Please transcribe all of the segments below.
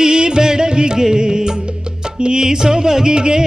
ಈ ಬೆಡಗಿಗೆ, ಈ ಸೊಬಗಿಗೆ,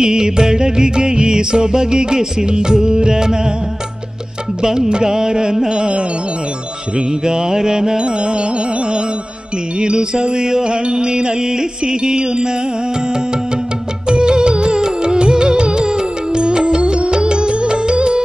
ಈ ಬೆಡಗಿಗೆ, ಈ ಸೊಬಗಿಗೆ ಸಿಂಧೂರನ, ಬಂಗಾರನ, ಶೃಂಗಾರನ, ನೀನು ಸವಿಯೋ ಹಣ್ಣಿನಲ್ಲಿ ಸಿಹಿಯುನ.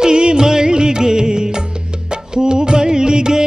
ಈ ಮಳ್ಳಿಗೆ ಹೂಬಳ್ಳಿಗೆ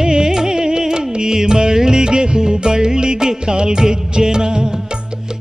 ಈ ಮಳ್ಳಿಗೆ ಹೂ, ಬಳ್ಳಿಗೆ ಕಾಲ್ಗೆಜ್ಜೆನ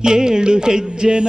ಏಳು ಹೆಜ್ಜೆನ,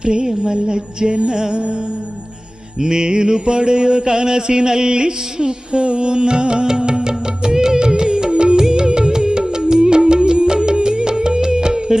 ಪ್ರೇಮ ಲಜ್ಜೆನ. ನೀನು ಪಡೆಯೋ ಕನಸಿನಲ್ಲಿ ಸುಖವನ್ನ.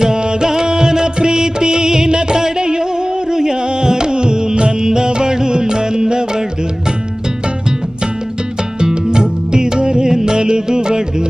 ರಾಗಾನ ಪ್ರೀತಿನ ತಡೆಯೋರು ಯಾರು? ನಂದವಳು ನಂದವಡು ನಲುಗುವಡು